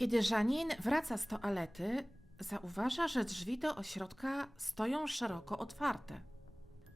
Kiedy Janine wraca z toalety, zauważa, że drzwi do ośrodka stoją szeroko otwarte.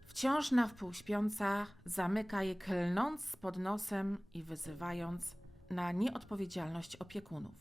Wciąż na wpół śpiąca, zamyka je klnąc z pod nosem i wyzywając na nieodpowiedzialność opiekunów.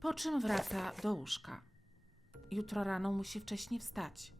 Po czym wraca do łóżka. Jutro rano musi wcześniej wstać.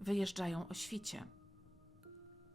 Wyjeżdżają o świcie.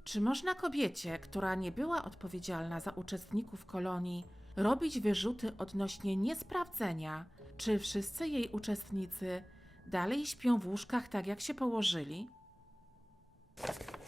Czy można kobiecie, która nie była odpowiedzialna za uczestników kolonii, robić wyrzuty odnośnie niesprawdzenia, czy wszyscy jej uczestnicy dalej śpią w łóżkach tak, jak się położyli?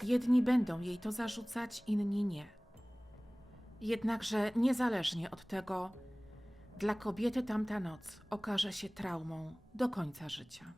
Jedni będą jej to zarzucać, inni nie. Jednakże niezależnie od tego, dla kobiety tamta noc okaże się traumą do końca życia.